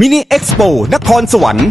มินิเอ็กซ์โปนครสวรรค์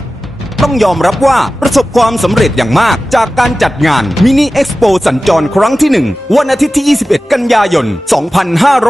ต้องยอมรับว่าประสบความสำเร็จอย่างมาก จากการจัดงานมินิเอ็กซ์โปสัญจรครั้งที่ 1 วันอาทิตย์ที่ 21 กันยายน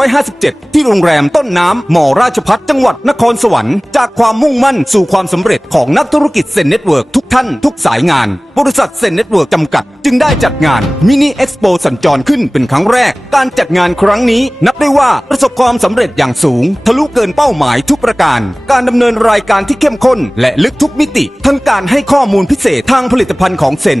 2557 ที่โรงแรมต้นน้ำหมอราชพัฒจังหวัดนครสวรรค์ จากความมุ่งมั่นสู่ความสำเร็จของนักธุรกิจเซ็นเน็ตเวิร์กทุกท่านทุกสายงาน บริษัทเซนเน็ตเวิร์กจำกัด จึงได้จัดงานมินิเอ็กซ์โปสัญจรขึ้นเป็นครั้งแรก การจัดงานครั้งนี้ นับได้ว่าประสบความสำเร็จอย่างสูง ทะลุเกินเป้าหมายทุกประการ การดำเนินรายการที่เข้มข้น และลึกทุกมิติ ทั้งการให้ข้อมูลพิเศษทางผลิตภัณฑ์ของเซน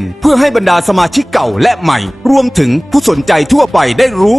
เพื่อให้บรรดาสมาชิกเก่าและใหม่ รวมถึงผู้สนใจทั่วไปได้รู้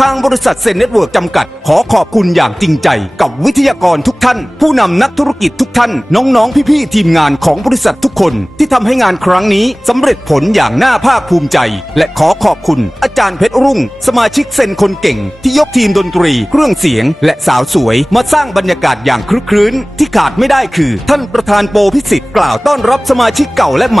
ทางบริษัทเซนเน็ตเวิร์กจำกัด ขอขอบคุณอย่างจริงใจ กับวิทยากรทุกท่าน ผู้นำนักธุรกิจทุกท่าน น้องๆ พี่ๆ ทีมงานของบริษัททุกคน ที่ทำให้งานครั้งนี้สำเร็จผลอย่างน่าภาคภูมิใจ และขอขอบคุณ อาจารย์เพชรรุ่ง สมาชิกเซนคนเก่ง ที่ยกทีมดนตรี เครื่องเสียง และสาวสวย มาสร้างบรรยากาศอย่างคลึกครื้น ที่ขาดไม่ได้คือ ท่านประธานโปพิสิทธิ์กล่าวต้อนรับสมาชิกเก่าและให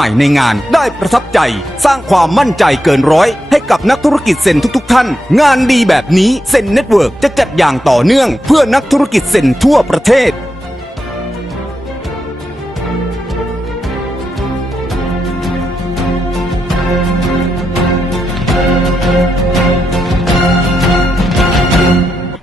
ม่ในงาน ได้ประทับใจ สร้างความมั่นใจเกินร้อย กับนักธุรกิจเซนทุก ๆ ท่าน งานดีแบบนี้เซนเน็ตเวิร์กจะจัดอย่างต่อเนื่อง เพื่อนักธุรกิจเซนทั่วประเทศ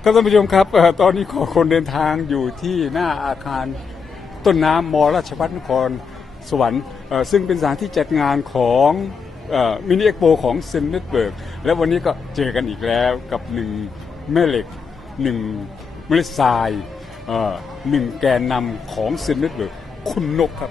ครับท่านผู้ชมครับตอนนี้ขอคนเดินทางอยู่ที่หน้าอาคารต้นน้ำมราชพัฒนครสวรรค์ซึ่งเป็นสถานที่จัดงานของ มินิเอ็กโปของเซนเนตเบิร์กและวันนี้ก็เจอกันอีกแล้วกับหนึ่งแม่เหล็กหนึ่งเมล็ดทรายเอ่อหนึ่งแกนนำของเซนเนตเบิร์กคุณนกครับ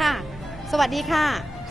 ค่ะ สวัสดีค่ะ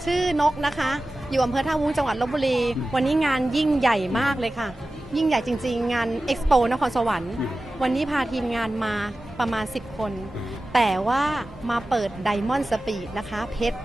ชื่อนกนะคะ อยู่อำเภอท่าวุ้งจังหวัดลบบุรี วันนี้งานยิ่งใหญ่มากเลยค่ะ ยิ่งใหญ่จริง ๆ งานเอ็กซ์โปนครสวรรค์อืมวันนี้พาทีมงานมาประมาณ 10 คน แต่ว่ามาเปิดไดมอนด์สปีดนะคะ เพชร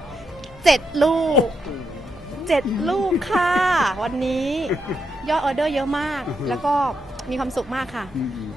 เจ็ดลูก เจ็ดลูกค่ะ วันนี้ยอดออเดอร์เยอะมาก แล้วก็มีความสุขมากค่ะ อืมอืม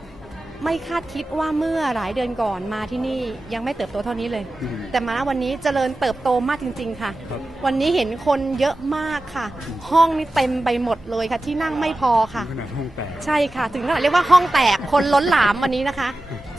ไม่คาดคิดว่าเมื่อหลายเดือนก่อนมาที่นี่ยังไม่เติบโตเท่านี้เลย อืม แต่มาณวันนี้เจริญเติบโตมากจริง ๆ ค่ะ ครับ วันนี้เห็นคนเยอะมากค่ะ ห้องนี่เต็มไปหมดเลยค่ะ ที่นั่งไม่พอค่ะ ขนาดห้องแตก ใช่ค่ะ ถึงขนาดเรียกว่าห้องแตกคนล้นหลามวันนี้นะคะ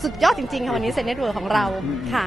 สุดยอดจริง ๆ ค่ะ วันนี้เซ็นเน็ตเวิร์ของเราอืมค่ะ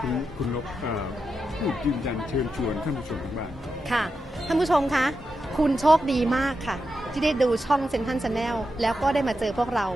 คุณคุณนกเอ่อ พูดยืนยันเชิญชวนท่านผู้ชมทางบ้านค่ะ ท่านผู้ชมคะคุณโชคดีมากค่ะ ที่ได้ดูช่องเซนทันชาแนลแล้วก็ได้มาเจอพวกเรา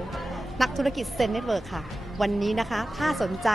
นักธุรกิจเซนเน็ตเวิร์ค่ะ วันนี้นะคะ ถ้าสนใจ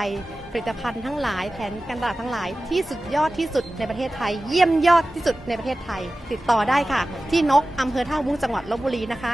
ผลิตภัณฑ์ทั้งหลายแผนการตลาดทั้งหลายที่สุดยอดที่สุดในประเทศไทย เยี่ยมยอดที่สุดในประเทศไทย ติดต่อได้ค่ะ ที่นกอำเภอท่าวุ้งจังหวัดลบบุรีนะคะ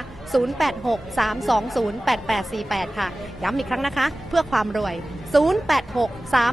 0863208848 ค่ะ ย้ำอีกครั้งนะคะ เพื่อความรวย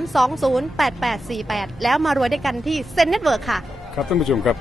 0863208848 แล้วมารวยด้วยกันที่เซนเน็ตเวิร์ค่ะ ครับท่านผู้ชมครับ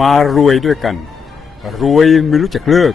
มารวยด้วยกัน รวยไม่รู้จักเลิก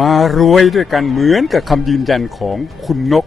มารวยด้วยกันเหมือนกับคำยืนยันของคุณนก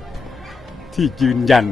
ที่ยืนยัน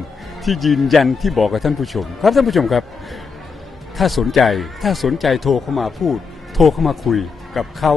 ที่ยืนยันที่บอกกับท่านผู้ชม ครับท่านผู้ชมครับ ถ้าสนใจถ้าสนใจโทรเข้ามาพูด โทรเข้ามาคุยกับเขา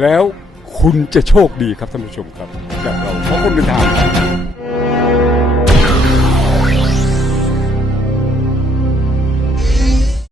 แล้วคุณจะโชคดีครับท่านผู้ชมครับกับเราเพราะคุณเป็นทาง